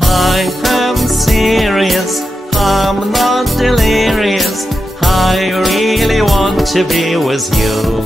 I am serious, I'm not delirious. I really want to be with you.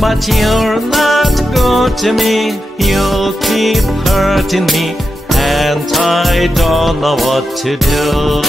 But you're not good to me, you keep hurting me, and I don't know what to do.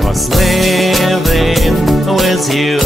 Cause living with you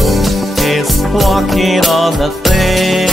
is walking on a thin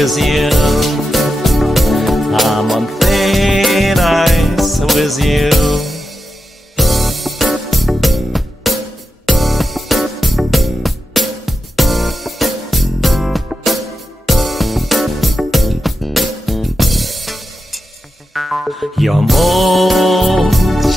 with you. I'm on thin ice with you. Your mood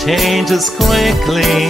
changes quickly,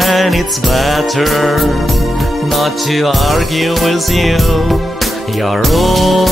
and it's better not to argue with you. You're all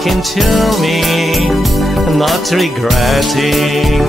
talking to me, not regretting,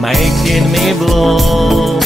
making me blue.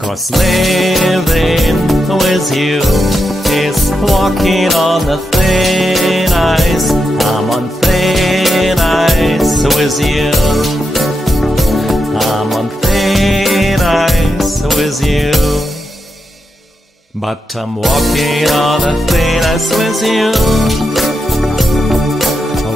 Cause living with you is walking on the thin ice. I'm on thin ice with you. I'm on thin ice with you. But I'm walking on a thin ice with you.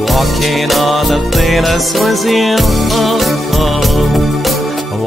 Walking on a thin ice with you. Oh, oh.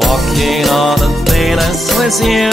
Walking on a thin ice with you.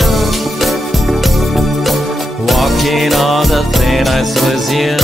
Walking on the thin ice with you.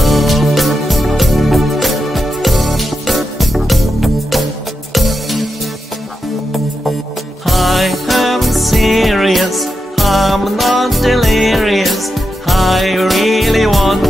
I am serious, I'm not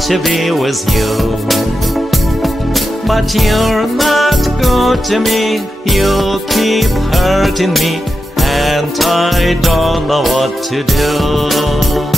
to be with you. But you're not good to me, you keep hurting me, and I don't know what to do.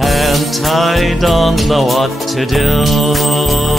and I don't know what to do.